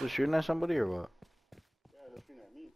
Just shooting at somebody or what? Yeah, they're shooting at me.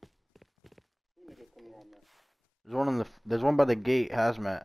There's one on the. There's one by the gate, hazmat.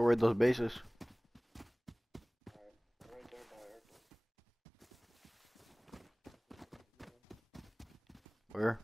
Raid those bases. Alright, they're right there by airport. Where?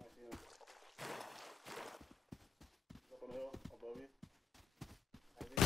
I see him. He's up on the hill above you. I see him.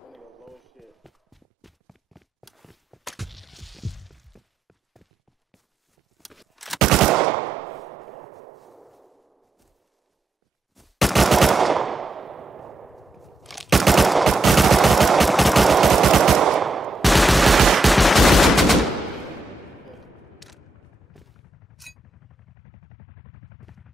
That nigga low as shit.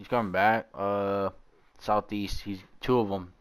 He's coming back. Uh, southeast. He's two of them.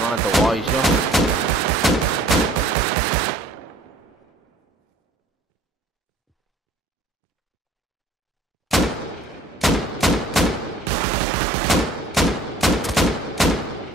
One at the wall. See him?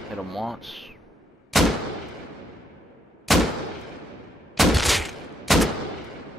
Hit him once.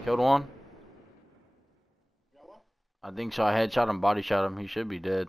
Killed one. I think so. I headshot him, body shot him. He should be dead.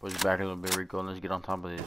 Push back a little bit, Rico, and let's get on top of these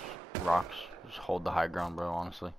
rocks. Just hold the high ground, bro, honestly.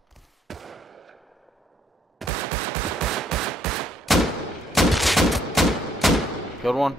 Killed one.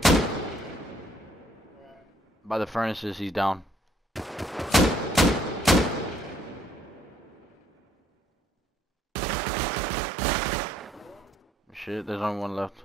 By the furnaces, he's down. Shit, there's only one left.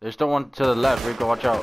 There's still one to the left, Rico, watch out.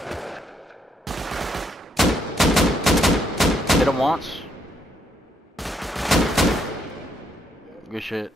Hit him once. Good shit.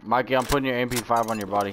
Mikey, I'm putting your MP5 on your body.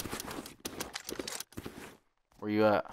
Where you at?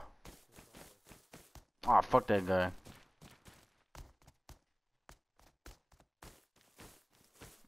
Ah, fuck that guy.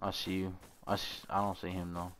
I see you. I I don't see him though.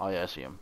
Oh yeah, I see him.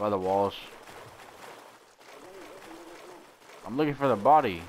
By the walls. I'm looking for the body.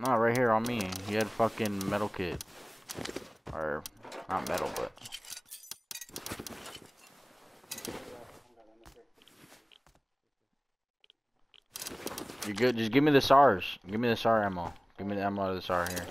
Not right here on me. He had fucking metal kit. Or, not metal, but. You're good. Just give me the SARS. Give me the SAR ammo. Give me the ammo of the SAR here.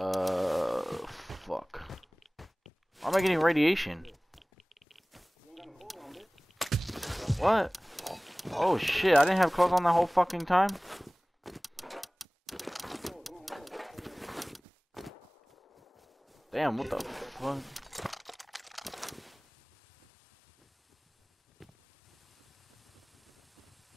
Uh, fuck. Why am I getting radiation? What? Oh shit, I didn't have clothes on the whole fucking time? Damn, what the fuck?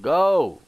Go!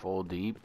Full deep.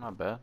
Not bad.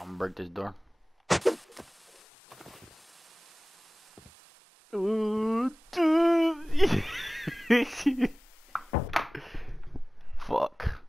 I'm gonna break this door. Ooh, dude. Fuck.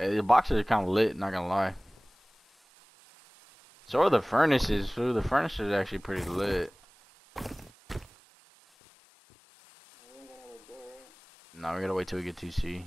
Hey, the boxes are kind of lit, not gonna lie. So are the furnaces. So the furnaces are actually pretty lit. Now we gotta wait till we get TC.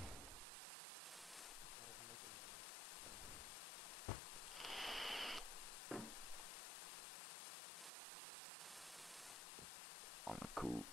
On the cool.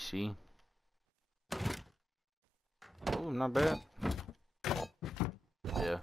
TC. Oh, not bad. Yeah.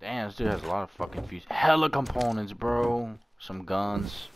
Damn, this dude has a lot of fucking fuse. Hella components, bro. Some guns.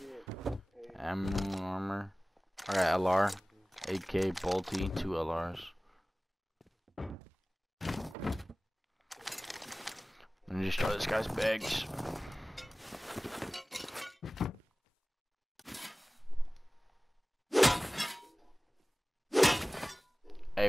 Ammo, armor. Alright, LR. AK, bolty, two LRs. Let me just try this guy's bags.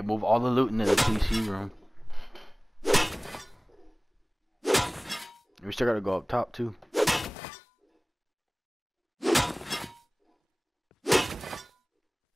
Hey, move all the loot into the TC room. We still gotta go up top too.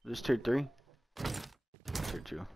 This tier three? Tier two.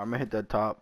I'm gonna hit that top.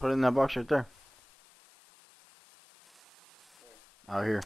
Put it in that box right there. Out here.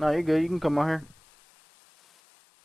No, you're good. You can come out here.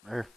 Here.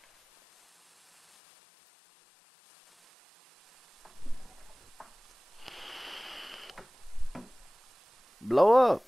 Blow up.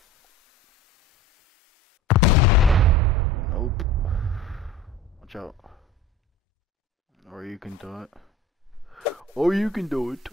Nope. Watch out. Or you can do it. Or you can do it.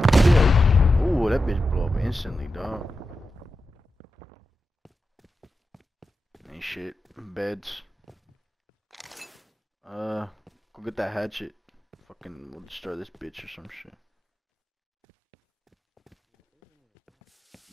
Ooh, that bitch blew up instantly, dog. Shit. Beds. Uh, go get that hatchet. Fucking, we'll destroy this bitch or some shit.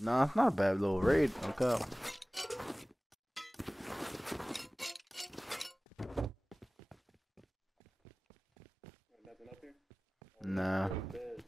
Nah, it's not a bad little raid. Okay. Nothing up here? Nah. Bed.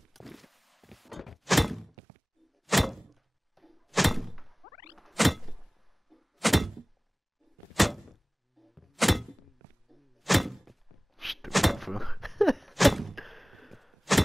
Stupid fool.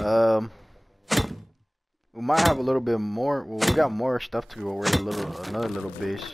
Um, we might have a little bit more. Well, we got more stuff to go with a little, another little base.